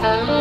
Bye.